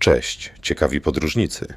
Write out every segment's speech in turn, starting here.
Cześć, ciekawi podróżnicy.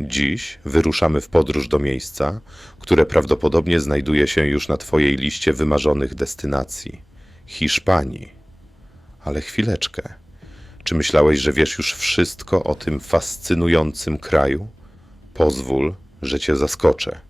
Dziś wyruszamy w podróż do miejsca, które prawdopodobnie znajduje się już na Twojej liście wymarzonych destynacji Hiszpanii. Ale chwileczkę. Czy myślałeś, że wiesz już wszystko o tym fascynującym kraju? Pozwól, że Cię zaskoczę.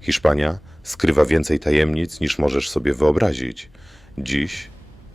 Hiszpania skrywa więcej tajemnic niż możesz sobie wyobrazić. Dziś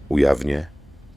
ujawnię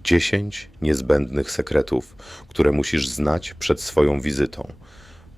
10 niezbędnych sekretów, które musisz znać przed swoją wizytą.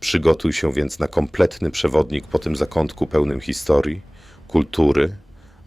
Przygotuj się więc na kompletny przewodnik po tym zakątku pełnym historii, kultury,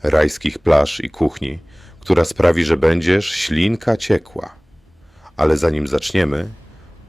rajskich plaż i kuchni, która sprawi, że będziesz ślinka ciekła. Ale zanim zaczniemy,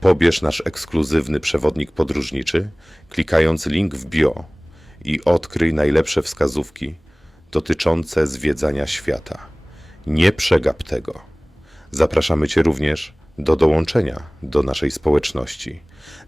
pobierz nasz ekskluzywny przewodnik podróżniczy, klikając link w bio i odkryj najlepsze wskazówki dotyczące zwiedzania świata. Nie przegap tego. Zapraszamy Cię również do dołączenia do naszej społeczności.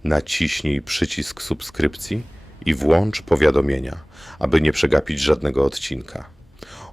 Naciśnij przycisk subskrypcji i włącz powiadomienia, aby nie przegapić żadnego odcinka.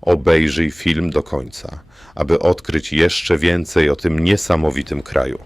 Obejrzyj film do końca, aby odkryć jeszcze więcej o tym niesamowitym kraju.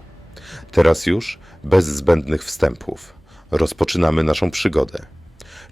Teraz już, bez zbędnych wstępów, rozpoczynamy naszą przygodę.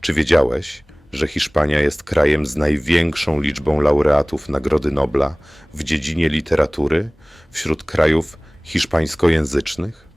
Czy wiedziałeś, że Hiszpania jest krajem z największą liczbą laureatów Nagrody Nobla w dziedzinie literatury wśród krajów hiszpańskojęzycznych?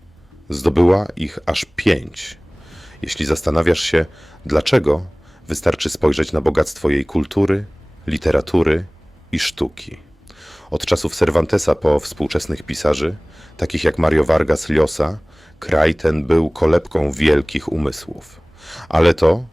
Zdobyła ich aż pięć. Jeśli zastanawiasz się, dlaczego, wystarczy spojrzeć na bogactwo jej kultury, literatury i sztuki. Od czasów Cervantesa po współczesnych pisarzy, takich jak Mario Vargas Llosa, kraj ten był kolebką wielkich umysłów. Ale to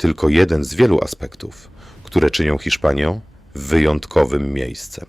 tylko jeden z wielu aspektów, które czynią Hiszpanię wyjątkowym miejscem.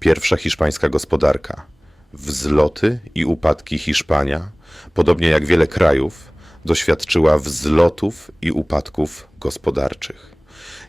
Pierwsza hiszpańska gospodarka, wzloty i upadki Hiszpania, podobnie jak wiele krajów, doświadczyła wzlotów i upadków gospodarczych.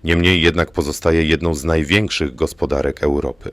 Niemniej jednak pozostaje jedną z największych gospodarek Europy.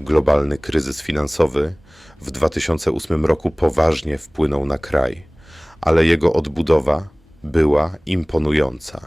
Globalny kryzys finansowy w 2008 roku poważnie wpłynął na kraj, ale jego odbudowa była imponująca.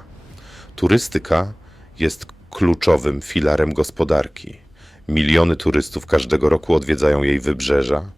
Turystyka jest kluczowym filarem gospodarki. Miliony turystów każdego roku odwiedzają jej wybrzeża,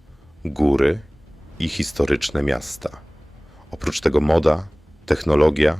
góry i historyczne miasta. Oprócz tego moda, technologia,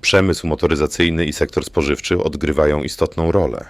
przemysł motoryzacyjny i sektor spożywczy odgrywają istotną rolę.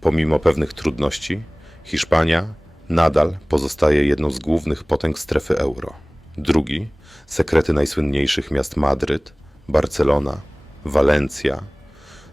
Pomimo pewnych trudności, Hiszpania nadal pozostaje jedną z głównych potęg strefy euro. Drugi, sekrety najsłynniejszych miast Madryt, Barcelona, Walencja,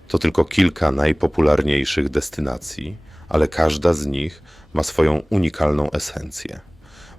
to tylko kilka najpopularniejszych destynacji, ale każda z nich ma swoją unikalną esencję.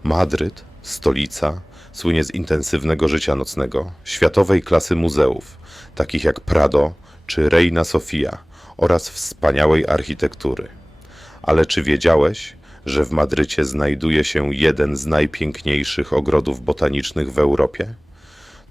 Madryt, stolica, słynie z intensywnego życia nocnego, światowej klasy muzeów, takich jak Prado czy Reina Sofia oraz wspaniałej architektury. Ale czy wiedziałeś, że w Madrycie znajduje się jeden z najpiękniejszych ogrodów botanicznych w Europie?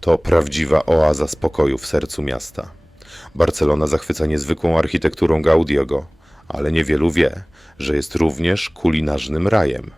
To prawdziwa oaza spokoju w sercu miasta. Barcelona zachwyca niezwykłą architekturą Gaudiego, ale niewielu wie, że jest również kulinarnym rajem.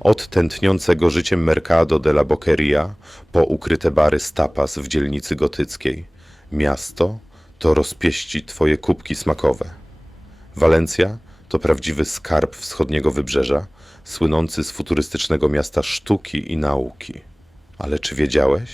Od tętniącego życiem Mercado de la Boqueria po ukryte bary z tapas w dzielnicy gotyckiej. Miasto to rozpieści twoje kubki smakowe. Walencja to prawdziwy skarb wschodniego wybrzeża, słynący z futurystycznego miasta sztuki i nauki. Ale czy wiedziałeś,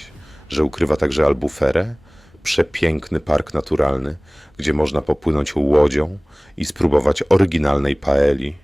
że ukrywa także Albuferę, przepiękny park naturalny, gdzie można popłynąć łodzią i spróbować oryginalnej paeli?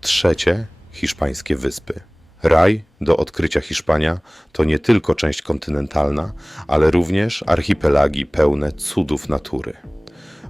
Trzecie, hiszpańskie wyspy. Raj do odkrycia Hiszpania to nie tylko część kontynentalna, ale również archipelagi pełne cudów natury.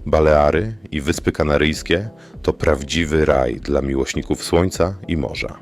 Baleary i Wyspy Kanaryjskie to prawdziwy raj dla miłośników słońca i morza.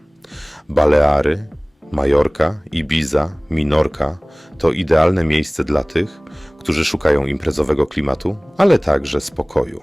Baleary, Majorka, Ibiza, Minorka to idealne miejsce dla tych, którzy szukają imprezowego klimatu, ale także spokoju.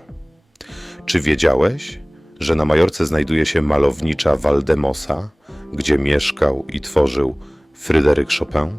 Czy wiedziałeś, że na Majorce znajduje się malownicza Valdemosa, gdzie mieszkał i tworzył Fryderyk Chopin?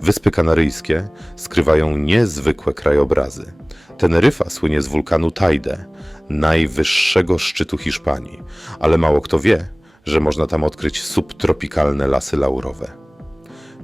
Wyspy Kanaryjskie skrywają niezwykłe krajobrazy. Teneryfa słynie z wulkanu Tajde, najwyższego szczytu Hiszpanii, ale mało kto wie, że można tam odkryć subtropikalne lasy laurowe.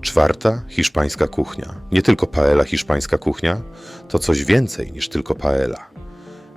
Czwarta hiszpańska kuchnia. Nie tylko paella hiszpańska kuchnia, to coś więcej niż tylko paella.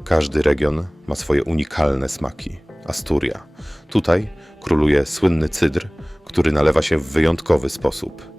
Każdy region ma swoje unikalne smaki. Asturia. Tutaj króluje słynny cydr, który nalewa się w wyjątkowy sposób.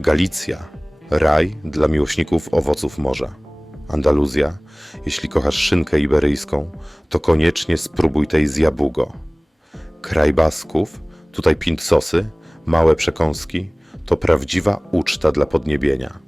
Galicja, raj dla miłośników owoców morza. Andaluzja, jeśli kochasz szynkę iberyjską, to koniecznie spróbuj tej z Jabugo. Kraj Basków, tutaj pintsosy, małe przekąski, to prawdziwa uczta dla podniebienia.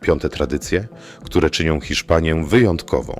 Piąte tradycje, które czynią Hiszpanię wyjątkową.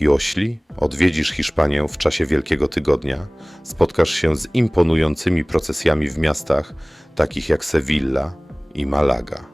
Jeśli odwiedzisz Hiszpanię w czasie Wielkiego Tygodnia, spotkasz się z imponującymi procesjami w miastach takich jak Sevilla i Malaga.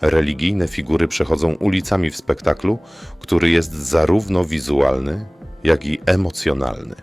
Religijne figury przechodzą ulicami w spektaklu, który jest zarówno wizualny, jak i emocjonalny.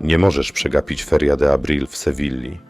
Nie możesz przegapić Feria de Abril w Sewilli,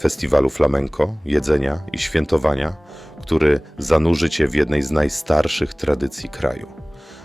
festiwalu flamenco, jedzenia i świętowania, który zanurzy cię w jednej z najstarszych tradycji kraju.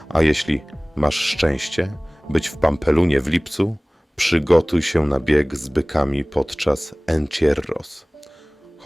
A jeśli masz szczęście być w Pampelunie w lipcu, przygotuj się na bieg z bykami podczas Encierros.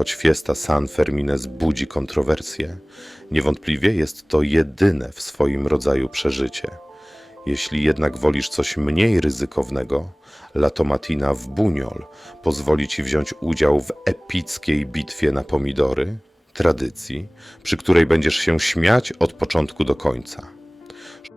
Choć fiesta San Fermines budzi kontrowersje, niewątpliwie jest to jedyne w swoim rodzaju przeżycie. Jeśli jednak wolisz coś mniej ryzykownego, Latomatina w Buñol pozwoli ci wziąć udział w epickiej bitwie na pomidory, tradycji, przy której będziesz się śmiać od początku do końca.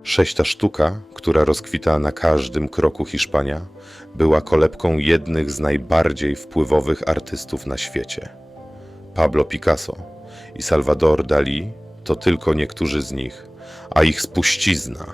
Sześta sztuka, która rozkwitała na każdym kroku Hiszpania, była kolebką jednych z najbardziej wpływowych artystów na świecie. Pablo Picasso i Salvador Dali to tylko niektórzy z nich, a ich spuścizna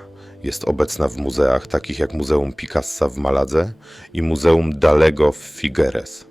jest obecna w muzeach takich jak Muzeum Picassa w Maladze i Muzeum Dalego w Figueres.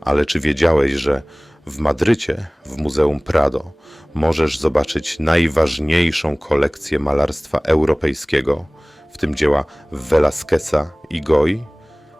Ale czy wiedziałeś, że w Madrycie, w Muzeum Prado, możesz zobaczyć najważniejszą kolekcję malarstwa europejskiego, w tym dzieła Velázqueza i Goy?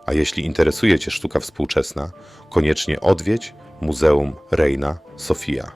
A jeśli interesuje Cię sztuka współczesna, koniecznie odwiedź Muzeum Reina Sofia.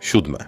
Siódme.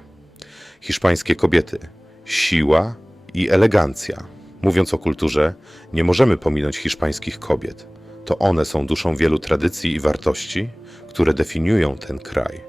Hiszpańskie kobiety. Siła i elegancja. Mówiąc o kulturze, nie możemy pominąć hiszpańskich kobiet. To one są duszą wielu tradycji i wartości, które definiują ten kraj.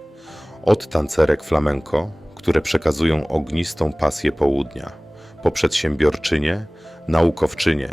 Od tancerek flamenco, które przekazują ognistą pasję południa, po przedsiębiorczynie, naukowczynie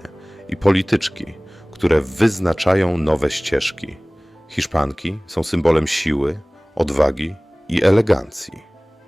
i polityczki, które wyznaczają nowe ścieżki. Hiszpanki są symbolem siły, odwagi i elegancji.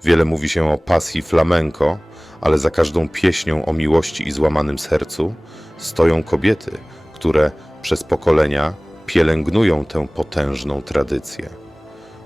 Wiele mówi się o pasji flamenco, ale za każdą pieśnią o miłości i złamanym sercu stoją kobiety, które przez pokolenia pielęgnują tę potężną tradycję.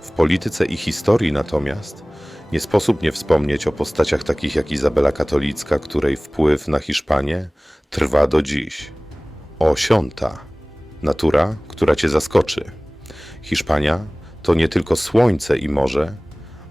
W polityce i historii natomiast nie sposób nie wspomnieć o postaciach takich jak Izabela Katolicka, której wpływ na Hiszpanię trwa do dziś. Osiąta. Natura, która cię zaskoczy. Hiszpania to nie tylko słońce i morze,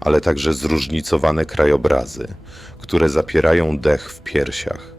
ale także zróżnicowane krajobrazy, które zapierają dech w piersiach.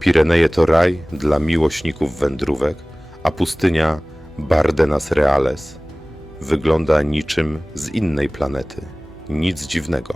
Pireneje to raj dla miłośników wędrówek, a pustynia Bardenas Reales wygląda niczym z innej planety. Nic dziwnego,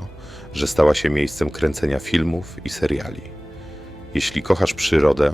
że stała się miejscem kręcenia filmów i seriali. Jeśli kochasz przyrodę,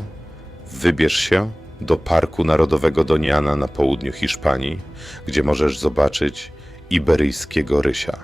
wybierz się do Parku Narodowego Doniana na południu Hiszpanii, gdzie możesz zobaczyć iberyjskiego rysia,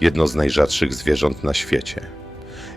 jedno z najrzadszych zwierząt na świecie.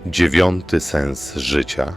Dziewiąty sens życia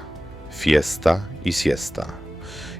fiesta i siesta.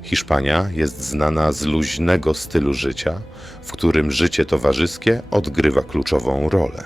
Hiszpania jest znana z luźnego stylu życia, w którym życie towarzyskie odgrywa kluczową rolę.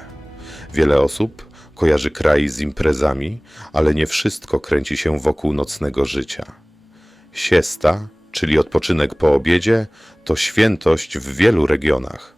Wiele osób kojarzy kraj z imprezami, ale nie wszystko kręci się wokół nocnego życia. Siesta, czyli odpoczynek po obiedzie, to świętość w wielu regionach.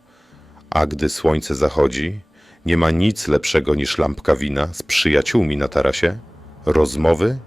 A gdy słońce zachodzi, nie ma nic lepszego niż lampka wina z przyjaciółmi na tarasie, rozmowy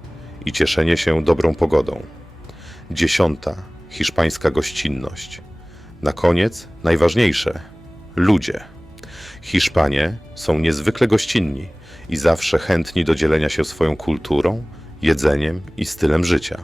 i cieszenie się dobrą pogodą. Dziesiąta hiszpańska gościnność. Na koniec najważniejsze ludzie. Hiszpanie są niezwykle gościnni i zawsze chętni do dzielenia się swoją kulturą, jedzeniem i stylem życia.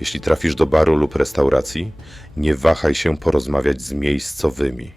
Jeśli trafisz do baru lub restauracji, nie wahaj się porozmawiać z miejscowymi.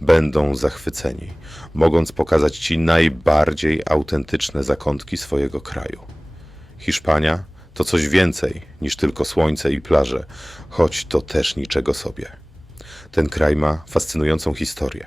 Będą zachwyceni, mogąc pokazać ci najbardziej autentyczne zakątki swojego kraju. Hiszpania to coś więcej niż tylko słońce i plaże, choć to też niczego sobie. Ten kraj ma fascynującą historię,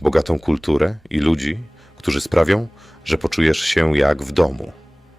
bogatą kulturę i ludzi, którzy sprawią, że poczujesz się jak w domu.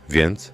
Więc,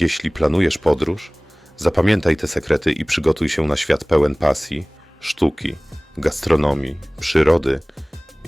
jeśli planujesz podróż, zapamiętaj te sekrety i przygotuj się na świat pełen pasji, sztuki, gastronomii, przyrody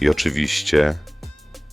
i oczywiście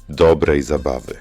dobrej zabawy.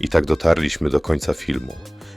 I tak dotarliśmy do końca filmu.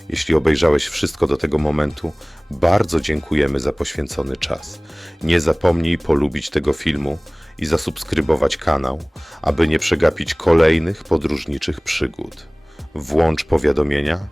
Jeśli obejrzałeś wszystko do tego momentu, bardzo dziękujemy za poświęcony czas. Nie zapomnij polubić tego filmu i zasubskrybować kanał, aby nie przegapić kolejnych podróżniczych przygód. Włącz powiadomienia,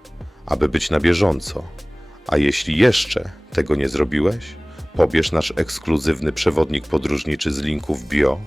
aby być na bieżąco. A jeśli jeszcze tego nie zrobiłeś, pobierz nasz ekskluzywny przewodnik podróżniczy z linku w bio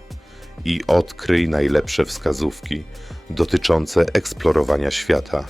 i odkryj najlepsze wskazówki dotyczące eksplorowania świata.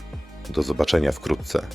Do zobaczenia wkrótce.